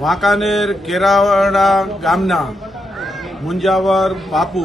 વાંકાનેર, કેરાવાડા ગામના મુંજાવર, બાપુ,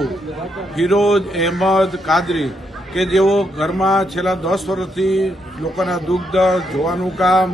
ફિરોજ, અહેમદ, કાદરી કે જેઓ ઘરમાં છેલ્લા દસ વર્ષથી લોકોના દુઃખ જોવાનું કામ,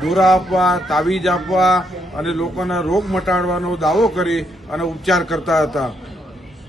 દોરા આપવા, તાવીજ આપવા અને લોકોના રોગ મટાડવાનો દાવો કરી અને ઉપચાર કરતા હતા.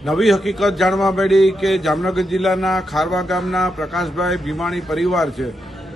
નવી હકીકત જાણવા મળી કે જામનગર જિલ્લાના ખારવા ગામના પ્રકાશભાઈ ભીમાણી પરિવાર છે.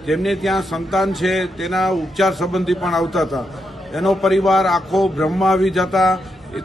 જેમને ત્યાં સંતાન છે, તેના ઉપચાર સંબંધી પણ આવતા હતા. એનો પરિવાર આખો બ્રહ્મા આવી જતા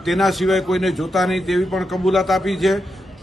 તેના સિવાય કોઈને જોતા નહીં તેવી પણ કબૂલાત આપી છે.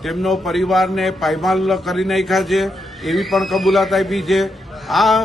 તેમનો પરિવારને પાયમાલ કરી નાખ્યા છે, એવી પણ કબૂલાત આપી છે. આ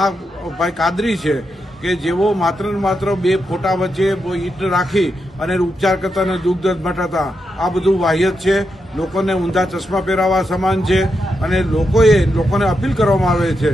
આ ભાઈ કાદરી છે કે જેઓ માત્ર ને માત્ર બે ફોટા વચ્ચે ઈંટ રાખી અને ઉપચાર કરતા અને દુઃખ દર્દ મટાતા આ બધું વાહ્યત છે. લોકોને ઊંધા ચશ્મા પહેરાવા સમાન છે અને લોકોએ, લોકોને અપીલ કરવામાં આવે છે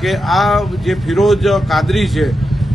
કે આ જે ફિરોજ કાદરી છે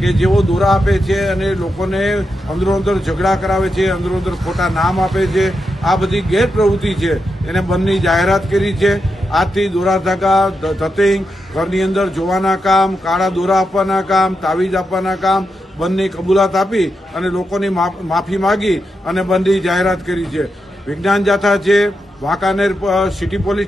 કે જેઓ દોરા આપે છે અને લોકોને અંદરોઅંદર ઝઘડા કરાવે છે અંદરોઅંદર ખોટા નામ આપે છે, આ બધી ગેરપ્રવૃત્તિ છે. એને બંધની જાહેરાત કરી છે. આજથી દોરા ધાગા ધતિંગ ઘરની અંદર જોવાના કામ, કાળા દોરા આપવાના કામ, તાવીજ આપવાના કામ બંધની કબૂલાત આપી અને લોકોની માફ- માગી અને બંધની જાહેરાત કરી છે. વિજ્ઞાન જાથા છે, Wankaner city police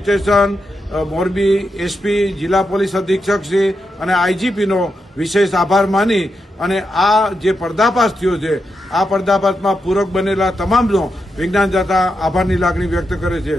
station Morbi SP, જિલ્લા પોલીસ અધિક્ષક શ્રી અને આઈજીપીનો વિશેષ આભાર માની અને આ જે પર્દાફાશ થયો છે, આ પર્દાફાશમાં પૂરક બનેલા તમામનો વિજ્ઞાન જાતા આભારની લાગણી વ્યક્ત કરે છે.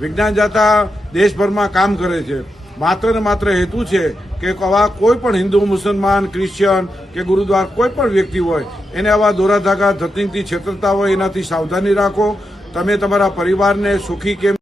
વિજ્ઞાન જાતા દેશભરમાં કામ કરે છે. માત્ર ને માત્ર હેતુ છે કે આવા કોઈ પણ હિન્દુ, મુસલમાન, ક્રિશ્ચિયન કે ગુરુદ્વાર કોઈ પણ વ્યક્તિ હોય, એને આવા દોરા ધાગા ધતિંગથી છેતરતા હોય, એનાથી સાવધાની રાખો. તમે તમારા પરિવારને સુખી કેમ